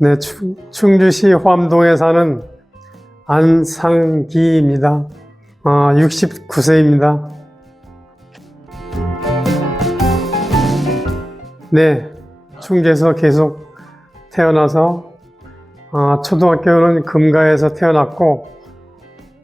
네, 충, 충주시 화암동에 사는 안상기입니다. 아, 69세입니다. 네, 충주에서 계속 태어나서 아, 초등학교는 금가에서 태어났고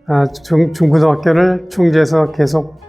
아, 중, 중고등학교를 충주에서 계속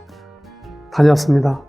다녔습니다.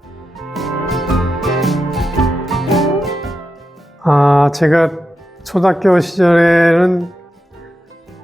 아, 제가 초등학교 시절에는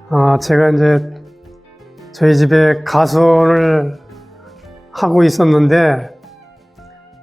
아, 제가 이제 저희 집에 가수를 하고 있었는데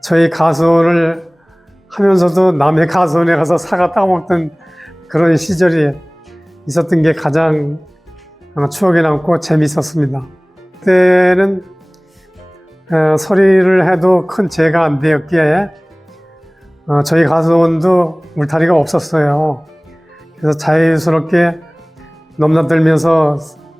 저희 가수를 하면서도 남의 가수원에 가서 사과 따먹던 그런 시절이 있었던 게 가장 추억에 남고 재밌었습니다. 그때는 어, 소리를 해도 큰 죄가 안 되었기에 어, 저희 가수원도 울타리가 없었어요. 그래서 자유스럽게 넘나들면서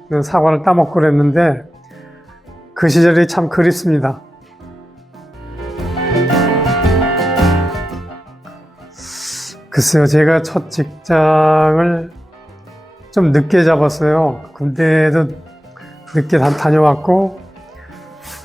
그 사과를 따먹고 그랬는데 그 시절이 참 그립습니다. 글쎄요, 제가 첫 직장을 좀 늦게 잡았어요. 군대도 늦게 다- 다녀왔고,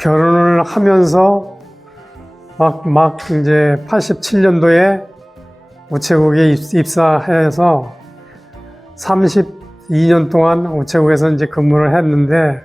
결혼을 하면서 막, 막 이제 87년도에 우체국에 입- 입사해서 32년 동안 우체국에서 이제 근무를 했는데,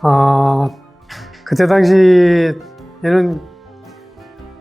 아, 그때 당시에는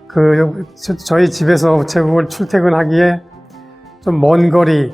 그 저- 저희 집에서 우체국을 출퇴근하기에 좀 먼 거리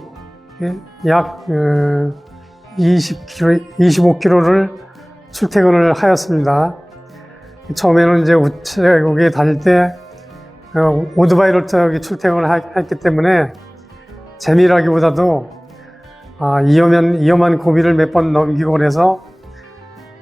예, 약 그, 20km, 25km를 출퇴근을 하였습니다. 처음에는 이제 우체국에 다닐 때 어, 오토바이를 타고 출퇴근을 하- 했기 때문에 재미라기보다도 아, 위험한, 위험한 고비를 몇 번 넘기고 그래서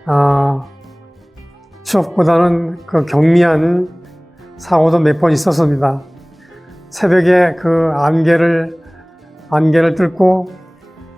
아, 추억보다는 그 경미한 사고도 몇 번 있었습니다. 새벽에 그 안개를 안개를 뚫고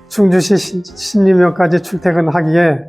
충주시 신- 신림역까지 출퇴근하기에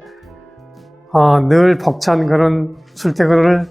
아, 늘 벅찬 그런 출퇴근을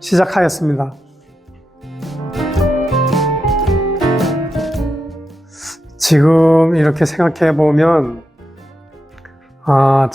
시작하였습니다. 지금 이렇게 생각해 보면 아,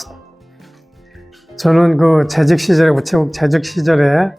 저는 그 재직 시절에 우체국 재직 시절에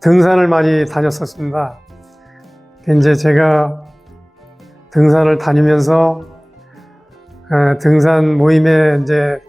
등산을 많이 다녔었습니다. 이제 제가 등산을 다니면서 에, 등산 모임에 이제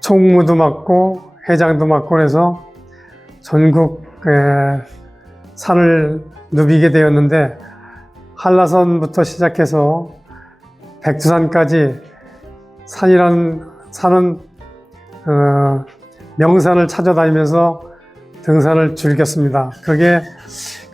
총무도 맡고 회장도 맡고 그래서 전국 에, 산을 누비게 되었는데 한라산부터 시작해서 백두산까지 산이라는 산은 어, 명산을 찾아다니면서 등산을 즐겼습니다. 그게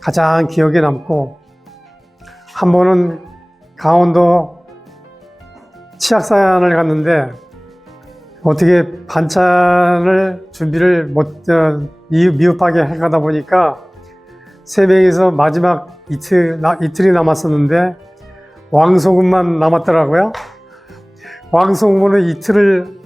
가장 기억에 남고 한 번은 강원도 치악산을 갔는데 어떻게 반찬을 준비를 못 어, 미- 미흡하게 해가다 보니까 세 명이서 마지막 이틀 나- 이틀이 남았었는데 왕소금만 남았더라고요. 왕소금으로 이틀을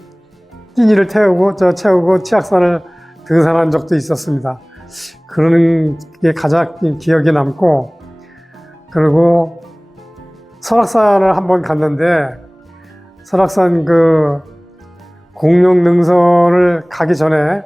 끼니를 태우고 저 채우고 치악산을 등산한 적도 있었습니다. 그러는 게 가장 기억에 남고 그리고 설악산을 한번 갔는데 설악산 그 공룡 능선을 가기 전에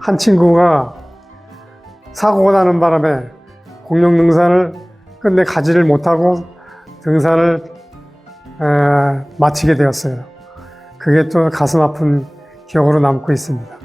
한 친구가 사고가 나는 바람에 공룡 능선을 끝내 가지를 못하고 등산을 에, 마치게 되었어요. 그게 또 가슴 아픈 기억으로 남고 있습니다.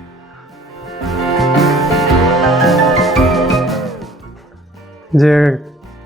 이제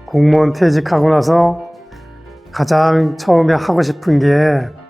공무원 퇴직하고 나서 가장 처음에 하고 싶은 게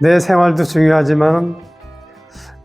내 생활도 중요하지만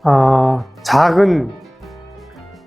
아, 작은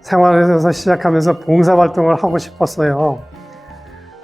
생활에서 시작하면서 봉사활동을 하고 싶었어요.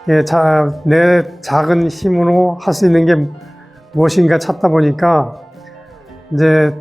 예, 자, 내 작은 힘으로 할 수 있는 게 무엇인가 찾다 보니까 이제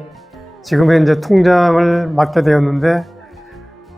지금의 이제 통장을 맡게 되었는데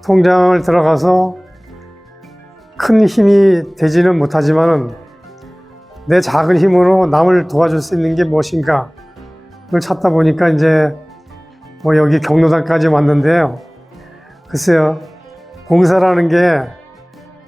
통장을 들어가서 큰 힘이 되지는 못하지만은 내 작은 힘으로 남을 도와줄 수 있는 게 무엇인가 를 찾다 보니까 이제 뭐 여기 경로당까지 왔는데요. 글쎄요, 봉사라는 게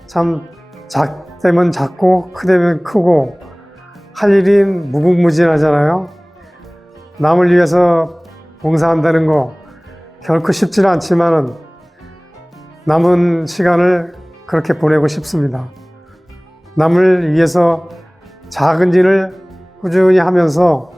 참 작, 되면 작고 크되면 크고 할 일이 무궁무진하잖아요. 남을 위해서 봉사한다는 거 결코 쉽지는 않지만은 남은 시간을 그렇게 보내고 싶습니다. 남을 위해서 작은 일을 꾸준히 하면서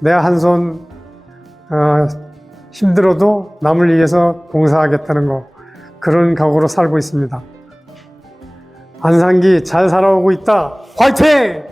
내 한손 어, 힘들어도 남을 위해서 봉사하겠다는 거 그런 각오로 살고 있습니다. 안산기 잘 살아오고 있다. 화이팅!